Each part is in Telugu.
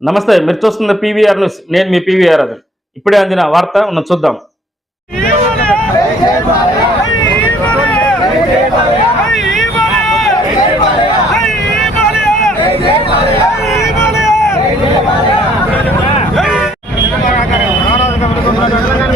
నమస్తే మీరు చూస్తున్న పీవీఆర్ న్యూస్. నేను మీ పీవీఆర్ అది ఇప్పుడే అందిన వార్త ఉన్న చూద్దాం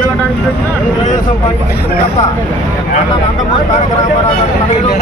తెలుగుదేశం పార్టీ గత నందమూరి తారక రామారావు గారి తనయుడు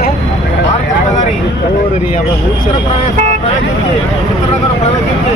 బాలకృష్ణ గారి చిత్రప్రవేశం ప్రవేశించి చిత్రరంగం ప్రవేశించి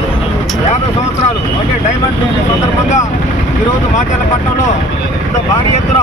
యాభై సంవత్సరాలు అంటే డైమండ్ జూబ్లీ సందర్భంగా ఈరోజు మాచర్లపట్నంలో ఇంత భారీ ఎత్తున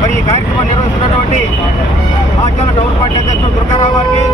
మరి ఈ కార్యక్రమం నిర్వహిస్తున్నటువంటి మాచర్ల టౌన్ పార్టీ అధ్యక్షుడు దుర్గారావు గారికి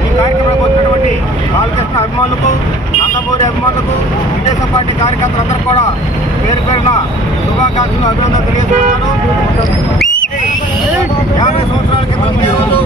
ఈ కార్యక్రమానికి వచ్చినటువంటి బాలకృష్ణ అభిమానులకు నందమూరి అభిమానులకు తెలుగుదేశం పార్టీ కార్యకర్తలందరూ కూడా పేరు పేరున శుభాకాంక్షలు అభినందనలు తెలియజేస్తున్నాను యాభై సంవత్సరాల క్రితం ఈ రోజు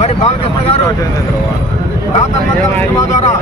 మరి బాలకృష్ణ గారు రాతమంత్రం సినిమా ద్వారా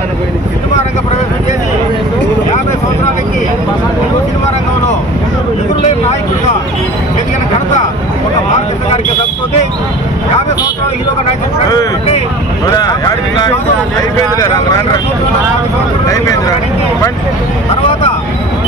సినిమా రంగ ప్రవేశం చేసి యాభై సంవత్సరాలకి తెలుగు సినిమా రంగంలో ఎదురులేని నాయకుడిగా ఎదిగిన ఘనత ఒక బాలకృష్ణ దక్కుతుంది యాభై సంవత్సరాలు హీరోగా తర్వాత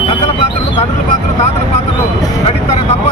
పెద్దల పాత్రలు తండ్రుల పాత్రలు తాతల పాత్రలు నటిస్తారే తప్ప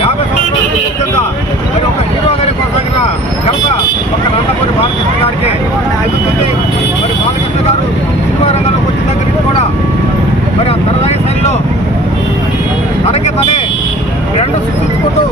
యాభై సంవత్సరాల విధంగా మరి ఒక హీరో గారి కొనసాగిన ఘనత ఒక నందమూరి బాలకృష్ణ గారికి అందుతుంది మరి బాలకృష్ణ గారు సినిమా రంగంలోకి వచ్చిన దగ్గర నుంచి కూడా మరి ఆ తనదైన శైలిలో తనకి తనే ట్రెండ్ సృష్టించుకుంటూ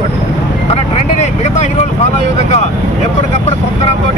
తన ట్రెండ్ని మిగతా హీరోలు ఫాలో అయ్యే విధంగా ఎప్పటికప్పుడు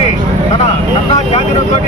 కొత్తరంతో తన సన్నా జాతీయంతో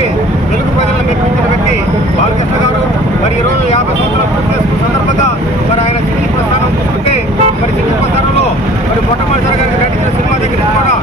తెలుగు ప్రజలను మెప్పించిన వ్యక్తి బాలకృష్ణ గారు మరి ఈరోజు యాభై సంవత్సరాల పూర్తి సందర్భంగా మరి ఆయన సినీ ప్రస్థానం చూసుకుంటే మరి సినీ ప్రస్థానంలో మరి మొట్టమొదటిసారి గారికి నటించిన సినిమా దగ్గర కూడా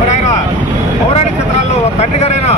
మరి ఆయన పౌరాణిక చిత్రాల్లో తండ్రి గారైన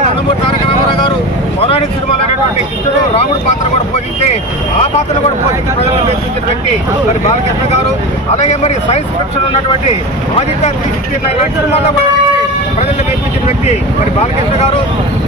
నందమూరి తారక రామారావు గారు పౌరాణిక సినిమాలు అనేటువంటి కృష్ణుడు రాముడు పాత్ర కూడా పోషిస్తే ఆ పాత్రను కూడా పోషించిన ప్రజలను మెప్పించిన వ్యక్తి మరి బాలకృష్ణ గారు. అలాగే మరి సైన్స్ ఫిక్షన్ ఉన్నటువంటి ఆదిత్య త్రీ సినిమాల్లో కూడా నటించి ప్రజలను వ్యక్తి మరి బాలకృష్ణ గారు.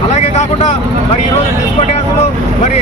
అలాగే కాకుండా మరి ఈరోజు డిస్కో డ్యాన్సులు మరి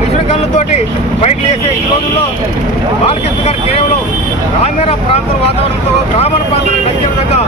మిషన్ కళ్ళతోటి బయటలు వేసే ఈ రోజుల్లో బాలకృష్ణ గారు కేవలం గ్రామీణ ప్రాంత వాతావరణంతో గ్రామీణ ప్రాంతాలకు నచ్చే విధంగా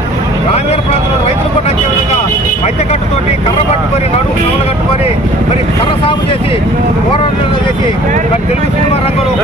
గ్రామీణ ప్రాంతంలో రైతులకు నచ్చే విధంగా మధ్యకట్టుతోటి కర్ర పట్టుకొని నడుము కవలు కట్టుకొని మరి కర్ర సాగు చేసి పోరాటం చేసి మరి తెలుగు సినిమా రంగంలో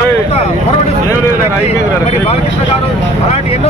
మరి బాలకృష్ణ గారు అలాంటి ఎన్నో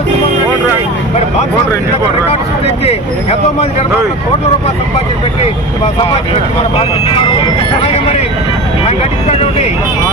మరి ఎంతో మంది కోట్ల రూపాయలు సంపాదించి పెట్టి సంపాదించి మన బాలకృష్ణ గారు అలాగే మరి ఆయన నటించినటువంటి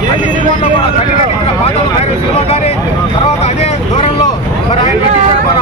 అన్ని సినిమాల్లో కూడా తల్లి నటించిన సినిమా కానీ తర్వాత అదే దూరంలో మరి ఆయన నటించిన మన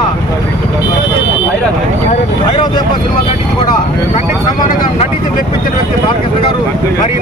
భైరవ సినిమా నటించి కూడా తండ్రికి సమానంగా నటించి మెప్పించిన వ్యక్తి బాలకృష్ణ గారు. మరి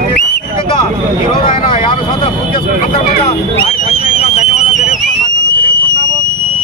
ఈ రోజు ఆయన యాభై సంవత్సరాలు పూర్తి చేసుకున్న సందర్భంగా ఆయన ప్రత్యేకంగా ధన్యవాదాలు తెలియజేస్తున్నాము అభినందనలు తెలియజేస్తున్నాము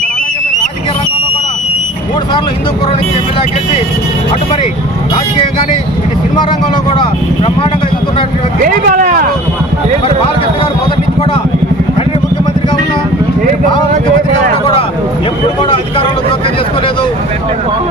మరి అలాగే మరి రాజకీయ రంగంలో కూడా మూడు సార్లు హిందూపురం నుంచి ఎమ్మెల్యే గెలిచి అటు మరి రాజకీయం కానీ ఇటు సినిమా రంగంలో కూడా బ్రహ్మాండంగా ఎదుగుతున్నటువంటి మరి బాలకృష్ణ గారు మొదటి నుంచి కూడా తండ్రి ముఖ్యమంత్రిగా ఉన్నా ముఖ్యమంత్రిగా ఉన్నా కూడా ఎప్పుడు కూడా అధికారంలో జోక్యం చేసుకోలేదు.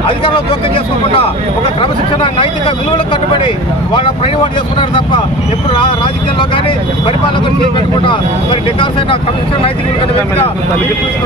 అధికారంలో జోక్యం చేసుకోకుండా ఒక క్రమశిక్షణ నైతిక విలువలకు కట్టుబడి వాళ్ళ ప్రయోజనం చేసుకున్నారు తప్ప ఎప్పుడు రాజకీయాల్లో కానీ పరిపాలన గురించి చేయకుండా మరి డికాస్ అయిన క్రమశిక్షణ నైతిక విలువలు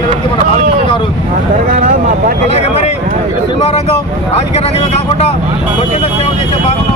వ్యక్తి మన బాలకృష్ణ గారు. అలాగే మరి సినిమా రంగం రాజకీయ రంగమే కాకుండా స్వచ్ఛంద సేవ చేసే భాగంలో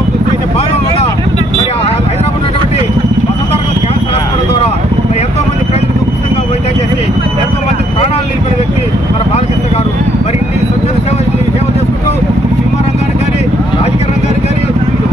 భాగంలో మరి హైదరాబాద్ ఉన్నటువంటి వసంతరంగం క్యాన్సర్ హాస్పిటల్ ద్వారా మరి ఎంతో మంది ప్రజలకు ఉచితంగా వైద్యం చేసి ఎంతో మంది ప్రాణాలు నిలిపిన వ్యక్తి మన బాలకృష్ణ గారు. మరి ఈ స్వచ్ఛంద సేవ సేవ చేసుకుంటూ సినిమా రంగానికి కానీ రాజకీయ రంగానికి కానీ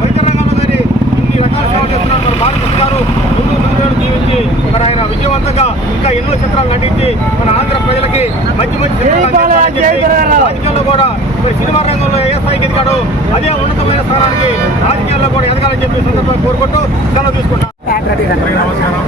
వైద్య రంగంలో కానీ ఇన్ని రకాల సేవ చేస్తున్నారు మన బాలకృష్ణ గారు. ముందు ముందు జీవించి మరి ఆయన విజయవంతంగా ఇంకా ఎన్నో చిత్రాలు నటించి మన ఆంధ్ర ప్రజలకి మంచి మంచి రాజకీయాల్లో కూడా మరి సినిమా రంగంలో ఏ స్థాయికి ఎదిగాడో అదే ఉన్నతమైన స్థానానికి రాజకీయాల్లో కూడా ఎదగాలని చెప్పి సందర్భంగా కోరుకుంటూ సెలవు తీసుకుంటాం. నమస్కారం.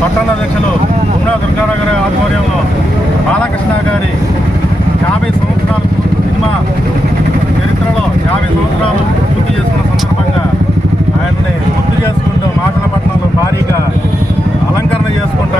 పట్టణ అధ్యక్షులు ఉన్నా దుర్గారావు గారి ఆధ్వర్యంలో బాలకృష్ణ గారి యాభై సంవత్సరాల సినిమా చరిత్రలో యాభై సంవత్సరాలు పూర్తి చేసుకున్న సందర్భంగా ఆయన్ని గుర్తు చేసుకుంటూ మాచనపట్నంలో భారీగా అలంకరణ చేసుకుంటూ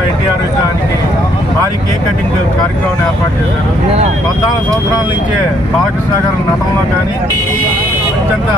ఎన్టీఆర్ భారీ కేక్ కటింగ్ కార్యక్రమాన్ని ఏర్పాటు చేశారు. పద్నాలుగు సంవత్సరాల నుంచే బాలకృష్ణ గారి నటనలో కానీ అత్యంత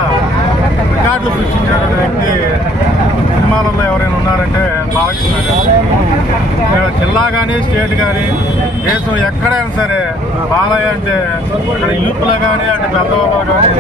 రికార్డులు సృష్టించిన వ్యక్తి సినిమాలలో ఎవరైనా ఉన్నారంటే బాలకృష్ణ గారు జిల్లా కానీ స్టేట్ కానీ దేశం ఎక్కడైనా సరే బాలయ్య అంటే ఇక్కడ యూత్లో కానీ అంటే పెద్దవాళ్ళు కానీ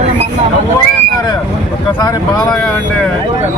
ఎవరైనా సరే ఒక్కసారి బాలయ్య అంటే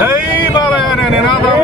జై బాలయ్య అనే నినాదం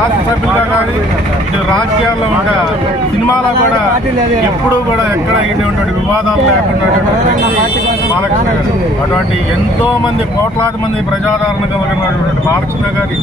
శాసనసభ్యులుగా కానీ ఇటు రాజకీయాల్లో ఉండే సినిమాలో కూడా ఎప్పుడూ కూడా ఎక్కడ ఇటువంటి వివాదాలు లేకుండా బాలకృష్ణ గారు అటువంటి ఎంతో మంది కోట్లాది మంది ప్రజాదరణ కలిగినటువంటి బాలకృష్ణ గారి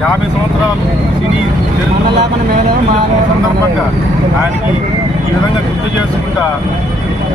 యాభై సంవత్సరాలు సినీ చరిత్రలో సందర్భంగా ఆయనకి ఈ విధంగా గుర్తు చేసుకుంటా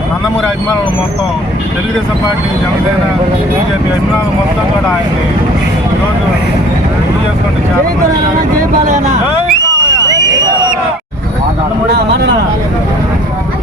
నందమూరి అభిమానులు మొత్తం తెలుగుదేశం పార్టీ జనసేన బీజేపీ అభిమానులు మొత్తం కూడా ఆయన్ని ఈరోజు మంచిగా- జై బాలయ్య!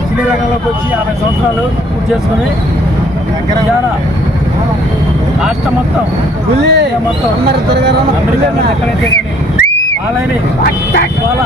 సినీ రంగంలోకి వచ్చి యాభై సంవత్సరాలు పూర్తి చేసుకుని రాష్ట్రం మొత్తం మొత్తం ఎక్కడైతే వాళ్ళని ఇవాళ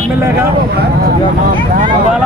ఎమ్మెల్యేగా ఇవాళ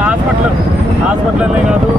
హాస్పిటల్. హాస్పిటల్ కాదు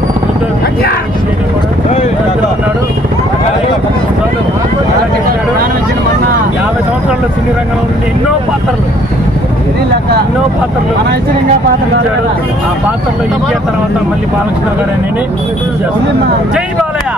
ఉన్నాడు యాభై సంవత్సరాల్లో సినీ రంగంలో ఉండి ఎన్నో పాత్రలు ఎన్నో పాత్రలు ఆ పాత్రలో ఇచ్చే తర్వాత మళ్ళీ బాలకృష్ణ గారు అని జై బాలయ్య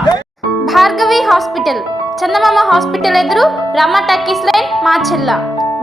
భార్గవి హాస్పిటల్. చందమామ హాస్పిటల్ ఎదురు Rama talkies line Machella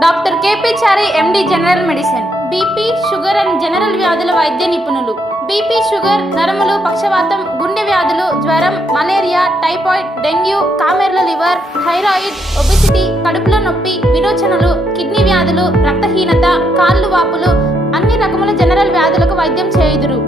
doctor KP Chari MD general medicine. BP sugar and general వ్యాధుల వైద్య నిపుణులు. బీపీ షుగర్ నరములు పక్షవాతం గుండె వ్యాధులు జ్వరం మలేరియా టైఫాయిడ్ డెంగ్యూ కామెర్ల లివర్ థైరాయిడ్ ఒబిసిటీ కడుపులో నొప్పి విరోచనలు కిడ్నీ వ్యాధులు రక్తహీనత కాళ్ళు వాపులు అన్ని రకముల జనరల్ వ్యాధులకు వైద్యం చేయుదురు.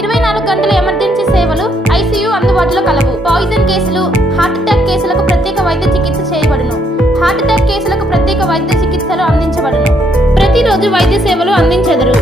ఇరవై నాలుగు గంటల ఎమర్జెన్సీ సేవలు ఐసీయూ అందుబాటులో కలవు. పాయిజన్ కేసులు హార్ట్ అటాక్ కేసులకు ప్రత్యేక వైద్య చికిత్స చేయబడును. హార్ట్ అటాక్ కేసులకు ప్రత్యేక వైద్య చికిత్సలు అందించబడును. ప్రతిరోజు వైద్య సేవలు అందించదురు.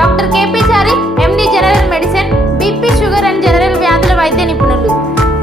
Doctor KP Chari MD general medicine BP sugar and general వ్యాధుల వైద్య నిపుణులు.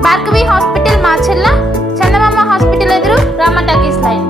భార్గవి హాస్పిటల్ మార్చెల్ల చందమామ హాస్పిటల్ ఎదురు రామటాకీస్ లైన్.